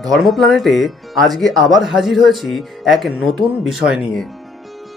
ধর্ম প্ল্যানেটে আজকে আবার হাজির হয়েছি এক নতুন বিষয় নিয়ে।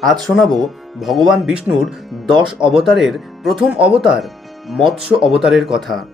আজ শোনাবো ভগবান বিষ্ণুর দশ অবতারের প্রথম অবতার, মৎস্য অবতারের কথা।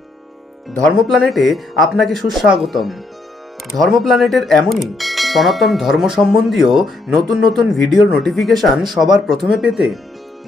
ধর্ম প্ল্যানেটে আপনাকে সুস্বাগতম। ধর্ম প্ল্যানেটের এমনই সনাতন ধর্ম সম্বন্ধীয় নতুন নতুন ভিডিওর নোটিফিকেশান সবার প্রথমে পেতে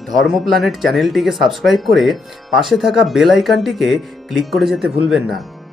ধর্ম প্ল্যানেট চ্যানেলটিকে সাবস্ক্রাইব করে পাশে থাকা বেল আইকনটিকে ক্লিক করে যেতে ভুলবেন না।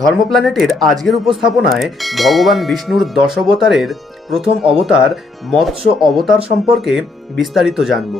ধর্ম প্ল্যানেটের আজকের উপস্থাপনায় ভগবান বিষ্ণুর দশ অবতারের প্রথম অবতার, মৎস্য অবতার সম্পর্কে বিস্তারিত জানব।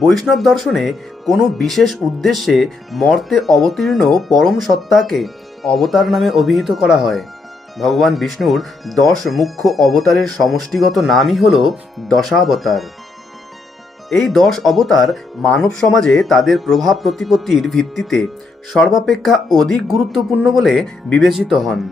বৈষ্ণব দর্শনে কোনো বিশেষ উদ্দেশ্যে মর্তে অবতীর্ণ পরম সত্তাকে অবতার নামে অভিহিত করা হয়। ভগবান বিষ্ণুর দশ মুখ্য অবতারের সমষ্টিগত নামই হল দশাবতার। এই দশ অবতার মানব সমাজে তাদের প্রভাব প্রতিপত্তির ভিত্তিতে সর্বাপেক্ষা অধিক গুরুত্বপূর্ণ বলে বিবেচিত হন।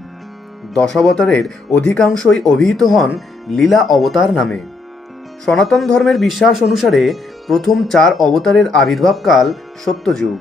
দশাবতারের অধিকাংশই অভিহিত হন লীলা অবতার নামে। সনাতন ধর্মের বিশ্বাস অনুসারে প্রথম চার অবতারের আবির্ভাবকাল সত্যযুগ।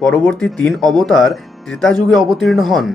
পরবর্তী তিন অবতার ত্রেতাযুগে অবতীর্ণ হন।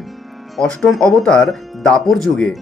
অষ্টম অবতার দাপর যুগে,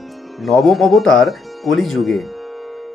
নবম অবতার কলিযুগে।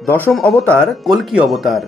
দশম অবতার কল্কি অবতার।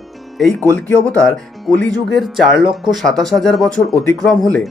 এই কল্কি অবতার কলিযুগের চার লক্ষ সাতাশ হাজার বছর অতিক্রম হলে,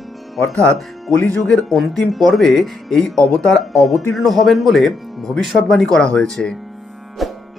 অর্থাৎ কলিযুগের অন্তিম পর্বে এই অবতার অবতীর্ণ হবেন বলে ভবিষ্যৎবাণী করা হয়েছে।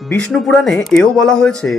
বিষ্ণু পুরাণে এও বলা হয়েছে,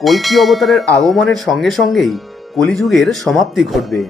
কল্কি অবতারের আগমনের সঙ্গে সঙ্গেই কলিযুগের সমাপ্তি ঘটবে।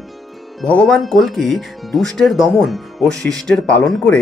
ভগবান কল্কি দুষ্টের দমন ও শিষ্টের পালন করে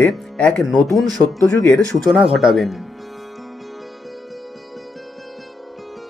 এক নতুন সত্যযুগের সূচনা ঘটাবেন।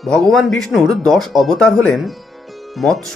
ভগবান বিষ্ণুর দশ অবতার হলেন মৎস্য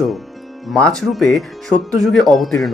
মাছ রূপে সত্যযুগে অবতীর্ণ,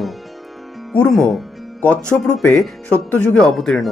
কুর্ম কচ্ছপ রূপে সত্যযুগে অবতীর্ণ,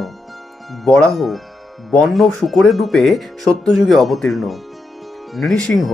বরাহ, বন্য শুকরের রূপে সত্যযুগে অবতীর্ণ, নৃসিংহ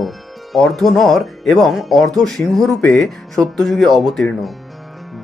অর্ধ নর এবং অর্ধ সিংহ রূপে সত্যযুগে অবতীর্ণ,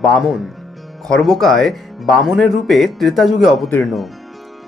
বামন, খর্বকায় বামনের রূপে ত্রেতাযুগে অবতীর্ণ,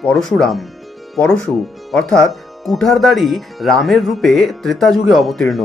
পরশুরাম, পরশু অর্থাৎ কুঠারদাড়ি রামের রূপে ত্রেতাযুগে অবতীর্ণ।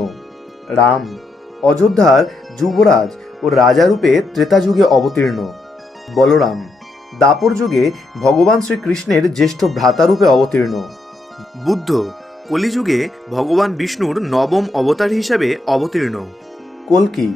রাম, অযোধ্যার যুবরাজ ও রাজারূপে ত্রেতাযুগে অবতীর্ণ। বলরাম, দাপর যুগে ভগবান শ্রীকৃষ্ণের জ্যেষ্ঠ ভ্রাতারূপে অবতীর্ণ। বুদ্ধ, কলিযুগে ভগবান বিষ্ণুর নবম অবতার হিসাবে অবতীর্ণ। কল্কি,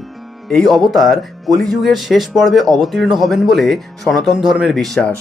এই অবতার কলিযুগের শেষ পর্বে অবতীর্ণ হবেন বলে সনাতন ধর্মের বিশ্বাস।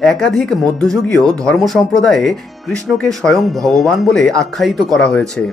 একাধিক মধ্যযুগীয় ধর্ম সম্প্রদায়ে কৃষ্ণকে স্বয়ং ভগবান বলে আখ্যায়িত করা হয়েছে।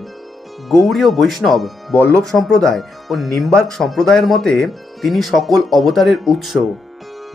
গৌড়ীয় বৈষ্ণব, বল্লভ সম্প্রদায় ও নিম্বার্ক সম্প্রদায়ের মতে তিনি সকল অবতারের উৎস।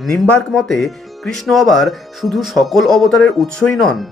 নিম্বার্ক মতে কৃষ্ণ আবার শুধু সকল অবতারের উৎসই নন,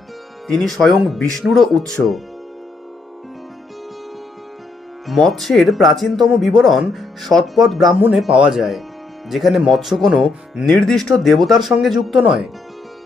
তিনি স্বয়ং বিষ্ণুরও উৎস। মৎস্যের প্রাচীনতম বিবরণ সৎপদ ব্রাহ্মণে পাওয়া যায়, যেখানে মৎস্য কোনো নির্দিষ্ট দেবতার সঙ্গে যুক্ত নয়।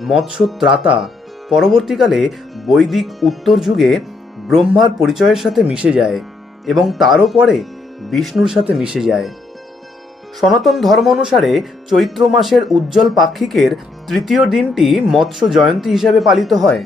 মৎস্য ত্রাতা পরবর্তীকালে বৈদিক উত্তর যুগে ব্রহ্মার পরিচয়ের সাথে মিশে যায় এবং তারও পরে বিষ্ণুর সাথে মিশে যায়। সনাতন ধর্ম অনুসারে চৈত্র মাসের উজ্জ্বল পাক্ষিকের তৃতীয় দিনটি মৎস্য জয়ন্তী হিসাবে পালিত হয়।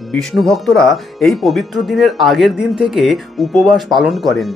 বিষ্ণু ভক্তরা এই পবিত্র দিনের আগের দিন থেকে উপবাস পালন করেন।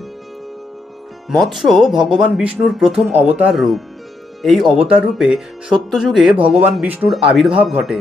মৎস্য ভগবান বিষ্ণুর প্রথম অবতার রূপ। এই অবতার রূপে সত্যযুগে ভগবান বিষ্ণুর আবির্ভাব ঘটে।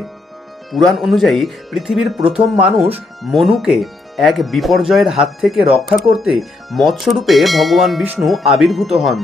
পুরাণ অনুযায়ী পৃথিবীর প্রথম মানুষ মনুকে এক বিপর্যয়ের হাত থেকে রক্ষা করতে মৎস্যরূপে ভগবান বিষ্ণু আবির্ভূত হন।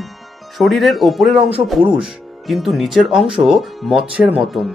শরীরের ওপরের অংশ পুরুষ, কিন্তু নিচের অংশ মৎস্যের মতন।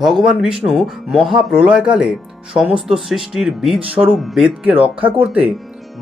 ভগবান বিষ্ণু মহাপ্রলয়কালে সমস্ত সৃষ্টির বীজ স্বরূপ বেদকে রক্ষা করতে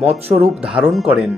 মৎস্যরূপ ধারণ করেন।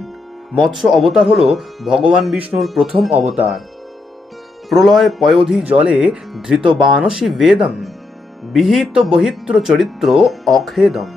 মৎস্য অবতার হল ভগবান বিষ্ণুর প্রথম অবতার। প্রলয় পয়োধি জলে ধৃত বানসী বেদম, বিহিত বহিত্র চরিত্র অখেদম।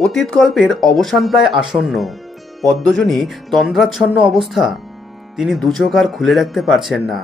অতীতকল্পের অবসান প্রায় আসন্ন, পদ্মজনী তন্দ্রাচ্ছন্ন অবস্থা, তিনি দুচোখ আর খুলে রাখতে পারছেন না।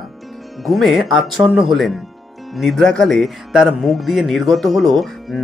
ঘুমে আচ্ছন্ন হলেন, নিদ্রাকালে তার মুখ দিয়ে নির্গত হলো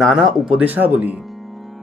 নানা উপদেশাবলী,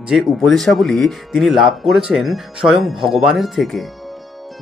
যে উপদেশাবলী তিনি লাভ করেছেন স্বয়ং ভগবানের থেকে।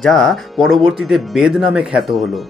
যা পরবর্তীতে বেদ নামে খ্যাত হলো।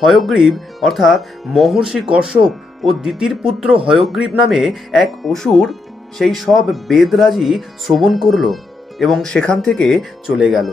হয়গ্রীব, অর্থাৎ মহর্ষি কশ্যপ ও দিতির পুত্র হয়গ্রীব নামে এক অসুর সেই সব বেদরাজি শ্রবণ করল এবং সেখান থেকে চলে গেল।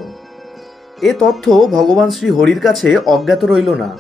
এ তথ্য ভগবান শ্রী হরির কাছে অজ্ঞাত রইল না।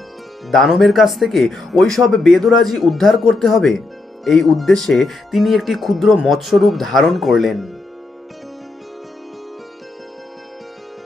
দানবের কাছ থেকে ওইসব বেদরাজি উদ্ধার করতে হবে। এই উদ্দেশ্যে তিনি একটি ক্ষুদ্র মৎস্যরূপ ধারণ করলেন।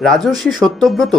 রাজর্ষি সত্যব্রত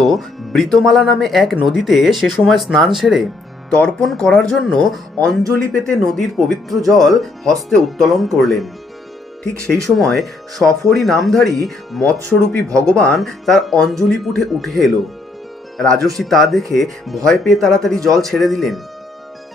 বৃতমালা নামে এক নদীতে সে সময় স্নান সেরে তর্পণ করার জন্য অঞ্জলি পেতে নদীর পবিত্র জল হস্তে উত্তোলন করলেন। ঠিক সেই সময় সফরি নামধারী মৎস্যরূপী ভগবান তার অঞ্জলি পুঠে উঠে এলো। রাজর্ষি তা দেখে ভয় পেয়ে তাড়াতাড়ি জল ছেড়ে দিলেন।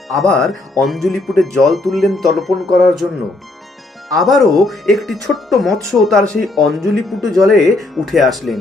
আবার অঞ্জলি পুটে জল তুললেন তর্পণ করার জন্য। আবারও একটি ছোট্ট মৎস্য তার সেই অঞ্জলি পুটে জলে উঠে আসলেন।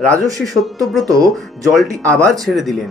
রাজর্ষি সত্যব্রত জলটি আবার ছেড়ে দিলেন।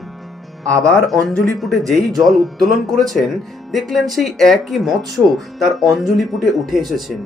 আবার অঞ্জলিপুটে যেই জল উত্তোলন করেছেন, দেখলেন সেই একই মৎস্য তার অঞ্জলিপুটে উঠে এসেছেন।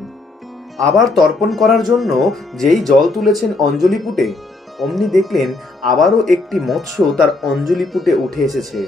আবার তর্পণ করার জন্য যেই জল তুলেছেন অঞ্জলিপুটে অমনি দেখলেন আবারও একটি মৎস্য তার অঞ্জলিপুটে উঠে এসেছে।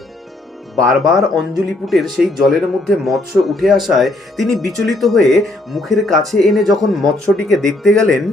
বারবার অঞ্জলিপুটের সেই জলের মধ্যে মৎস্য উঠে আসায় তিনি বিচলিত হয়ে মুখের কাছে এনে যখন মৎস্যটিকে দেখতে গেলেন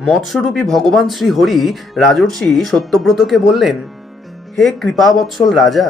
মৎস্যরূপী ভগবান শ্রী হরি রাজর্ষি সত্যব্রতকে বললেন, হে কৃপাবৎসল রাজা,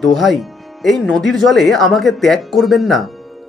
দোহাই, এই নদীর জলে আমাকে ত্যাগ করবেন না,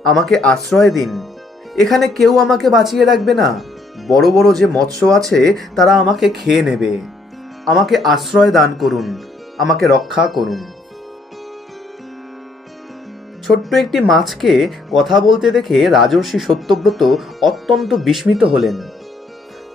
আমাকে আশ্রয় দিন। এখানে কেউ আমাকে বাঁচিয়ে রাখবে না। বড় বড় যে মৎস্য আছে, তারা আমাকে খেয়ে নেবে। আমাকে আশ্রয় দান করুন, আমাকে রক্ষা করুন। ছোট্ট একটি মাছকে কথা বলতে দেখে রাজর্ষি সত্যব্রত অত্যন্ত বিস্মিত হলেন।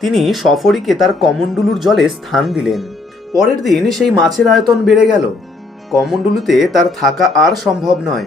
তিনি সফরিকে তার কমণ্ডলুর জলে স্থান দিলেন। পরের দিন সেই মাছের আয়তন বেড়ে গেল। কমণ্ডলুতে তার থাকা আর সম্ভব নয়।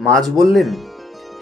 মাছ বললেন,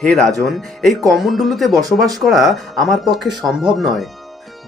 হে রাজন, এই কমণ্ডলুতে বসবাস করা আমার পক্ষে সম্ভব নয়।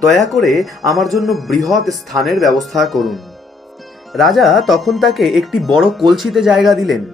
দয়া করে আমার জন্য বৃহৎ স্থানের ব্যবস্থা করুন। রাজা তখন তাকে একটি বড় কলসিতে জায়গা দিলেন।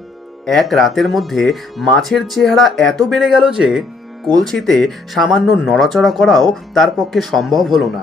এক রাতের মধ্যে মাছের চেহারা এত বেড়ে গেল যে কলসিতে সামান্য নড়াচড়া করাও তার পক্ষে সম্ভব হলো না।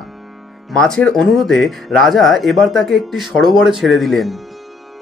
মাছের অনুরোধে রাজা এবার তাকে একটি সরোবরে ছেড়ে দিলেন।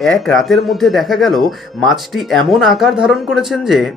এক রাতের মধ্যে দেখা গেল মাছটি এমন আকার ধারণ করেছেন যে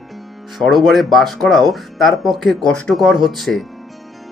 সরোবরে বাস করাও তার পক্ষে কষ্টকর হচ্ছে।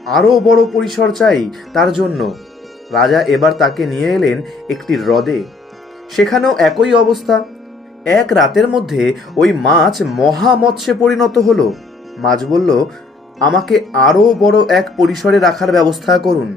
আরও বড় পরিসর চাই তার জন্য। রাজা এবার তাকে নিয়ে এলেন একটি হ্রদে। সেখানেও একই অবস্থা। এক রাতের মধ্যে ওই মাছ মহা মৎস্যে পরিণত হলো। মাছ বলল, আমাকে আরও বড় এক পরিসরে রাখার ব্যবস্থা করুন।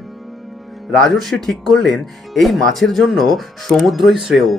রাজর্ষি ঠিক করলেন, এই মাছের জন্য সমুদ্রই শ্রেয়।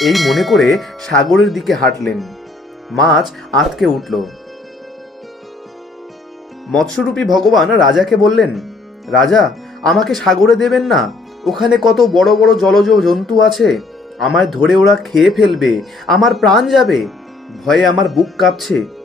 এই মনে করে সাগরের দিকে হাঁটলেন। মাছ আটকে উঠল। মৎস্যরূপী ভগবান রাজাকে বললেন, রাজা, আমাকে সাগরে দেবেন না। ওখানে কত বড় বড় জলজ জন্তু আছে। আমায় ধরে ওরা খেয়ে ফেলবে। আমার প্রাণ যাবে। ভয়ে আমার বুক কাঁপছে।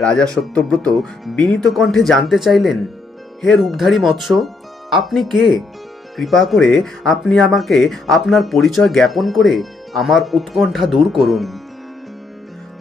রাজা সত্যব্রত বিনীত কণ্ঠে জানতে চাইলেন, হে রূপধারী মৎস্য, আপনি কে? কৃপা করে আপনি আমাকে আপনার পরিচয় জ্ঞাপন করে আমার উৎকণ্ঠা দূর করুন।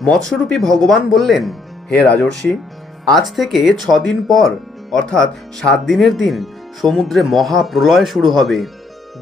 মৎস্যরূপী ভগবান বললেন, হে রাজর্ষি, আজ থেকে ছদিন পর, অর্থাৎ সাত দিনের দিন, সমুদ্রে মহা প্রলয় শুরু হবে।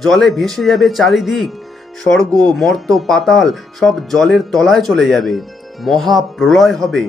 জলে ভেসে যাবে চারিদিক, স্বর্গ, মর্ত, পাতাল সব জলের তলায় চলে যাবে। মহা প্রলয় হবে।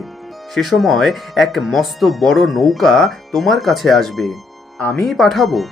সে সময় এক মস্ত বড় নৌকা তোমার কাছে আসবে। আমিই পাঠাবো।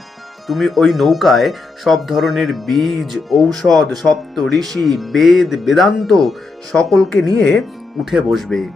তুমি ওই নৌকায় সব ধরনের বীজ, ঔষধ, সপ্ত ঋষি, বেদ, বেদান্ত সকলকে নিয়ে উঠে বসবে।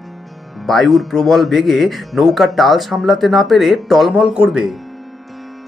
বায়ুর প্রবল বেগে নৌকা টাল সামলাতে না পেরে টলমল করবে।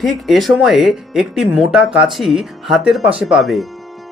ঠিক এ সময়ে একটি মোটা কাছি হাতের পাশে পাবে।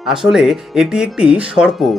আসলে এটি একটি সর্প।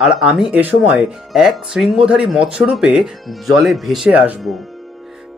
আর আমি এ সময় এক শৃঙ্গধারী মৎস্যরূপে জলে ভেসে আসব।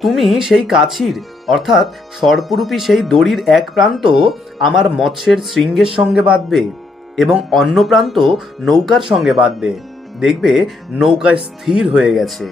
তুমি সেই কাছির, অর্থাৎ সর্পরূপী সেই দড়ির এক প্রান্ত আমার মৎস্যের শৃঙ্গের সঙ্গে বাঁধবে এবং অন্য প্রান্ত নৌকার সঙ্গে বাঁধবে। দেখবে নৌকায় স্থির হয়ে গেছে।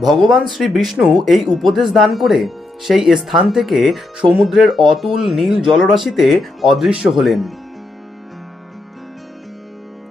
ভগবান শ্রী বিষ্ণু এই উপদেশ দান করে সেই স্থান থেকে সমুদ্রের অতুল নীল জলরাশিতে অদৃশ্য হলেন।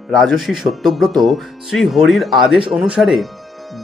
রাজর্ষি সত্যব্রত শ্রী হরির আদেশ অনুসারে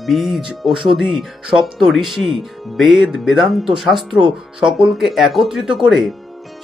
বীজ, ঔষধি, সপ্ত ঋষি, বেদ, বেদান্ত শাস্ত্র সকলকে একত্রিত করে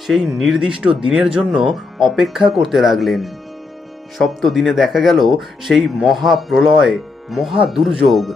সেই নির্দিষ্ট দিনের জন্য অপেক্ষা করতে লাগলেন। সপ্ত দিনে দেখা গেল সেই মহা প্রলয় মহা দুর্যোগ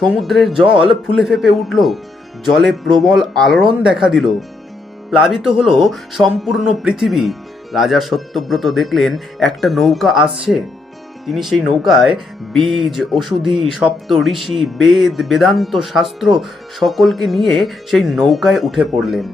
সমুদ্রের জল ফুলে ফেপে উঠল, জলে প্রবল আলোড়ন দেখা দিল। প্লাবিত হলো সম্পূর্ণ পৃথিবী রাজা সত্যব্রত দেখলেন, একটা নৌকা আসছে। তিনি সেই নৌকায় বীজ, ওষুধি, সপ্ত ঋষি, বেদ, বেদান্ত শাস্ত্র সকলকে নিয়ে সেই নৌকায় উঠে পড়লেন।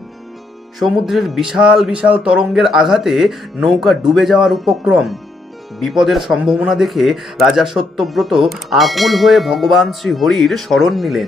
সমুদ্রের বিশাল বিশাল তরঙ্গের আঘাতে নৌকা ডুবে যাওয়ার উপক্রম। বিপদের সম্ভাবনা দেখে রাজা সত্যব্রত আকুল হয়ে ভগবান শ্রী হরির শরণ নিলেন।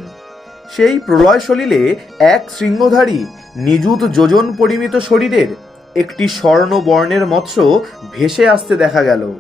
সেই প্রলয় সলিলে এক শৃঙ্গধারী নিযুত যোজন পরিমিত শরীরের একটি স্বর্ণ বর্ণের মৎস্য ভেসে আসতে দেখা গেল।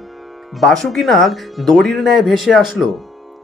বাসুকি নাগ দড়ির ন্যায় ভেসে আসলো।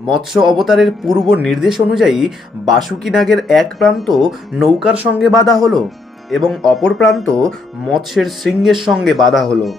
মৎস্য অবতারের পূর্ব নির্দেশ অনুযায়ী বাসুকি নাগের এক প্রান্ত নৌকার সঙ্গে বাঁধা হলো এবং অপর প্রান্ত মৎস্যের শৃঙ্গের সঙ্গে বাঁধা হলো।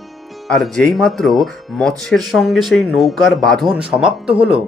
আর যেই মাত্র মৎস্যের সঙ্গে সেই নৌকার বাঁধন সমাপ্ত হলো,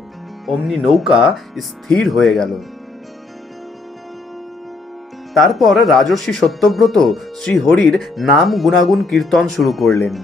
অমনি নৌকা স্থির হয়ে গেল। তারপর রাজর্ষি সত্যব্রত শ্রীহরির নাম গুণাগুণ কীর্তন শুরু করলেন।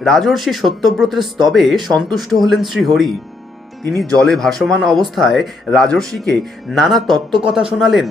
রাজর্ষি সত্যব্রতের স্তবে সন্তুষ্ট হলেন শ্রীহরি। তিনি জলে ভাসমান অবস্থায় রাজর্ষিকে নানা তত্ত্বকথা শোনালেন,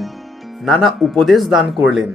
নানা উপদেশ দান করলেন।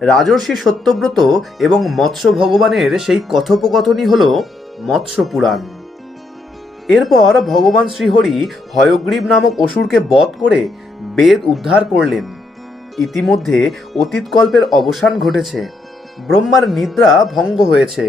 রাজর্ষি সত্যব্রত এবং মৎস্য ভগবানের সেই কথোপকথনই হল মৎস্য পুরাণ। এরপর ভগবান শ্রীহরি হয়গ্রীব নামক অসুরকে বধ করে বেদ উদ্ধার করলেন। ইতিমধ্যে অতীতকল্পের অবসান ঘটেছে। ব্রহ্মার নিদ্রা ভঙ্গ হয়েছে।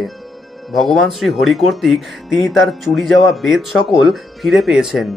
ভগবান শ্রী হরি কর্তৃক তিনি তার চুরি যাওয়া বেদ সকল ফিরে পেয়েছেন।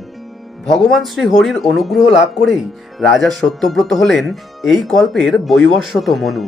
ভগবান শ্রী হরির অনুগ্রহ লাভ করেই রাজা সত্যব্রত হলেন এই কল্পের বৈবস্বত মনু,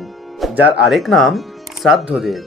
যার আরেক নাম শ্রাদ্ধদেব।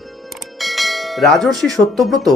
রাজর্ষি সত্যব্রত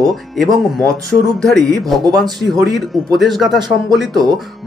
এবং মৎস্য রূপধারী ভগবান শ্রীহরির উপদেশগাথা সম্বলিত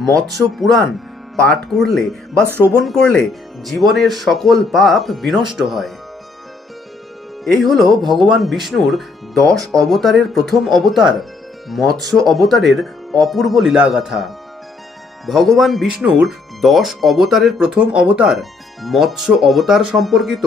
মৎস্য পুরাণ পাঠ করলে বা শ্রবণ করলে জীবনের সকল পাপ বিনষ্ট হয়। এই হলো ভগবান বিষ্ণুর দশ অবতারের প্রথম অবতার, মৎস্য অবতারের অপূর্ব লীলাগাথা। ভগবান বিষ্ণুর দশ অবতারের প্রথম অবতার, মৎস্য অবতার সম্পর্কিত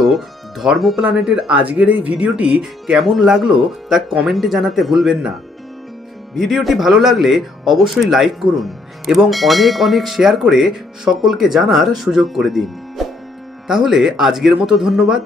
ধর্ম প্ল্যানেটের আজকের এই ভিডিওটি কেমন লাগল তা কমেন্টে জানাতে ভুলবেন না। ভিডিওটি ভালো লাগলে অবশ্যই লাইক করুন এবং অনেক অনেক শেয়ার করে সকলকে জানার সুযোগ করে দিন। তাহলে আজকের মতো ধন্যবাদ।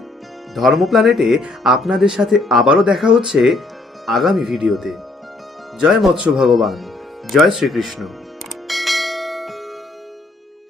ধর্ম প্ল্যানেটে আপনাদের সাথে আবারও দেখা হচ্ছে আগামী ভিডিওতে। জয় মৎস্য ভগবান। জয় শ্রীকৃষ্ণ।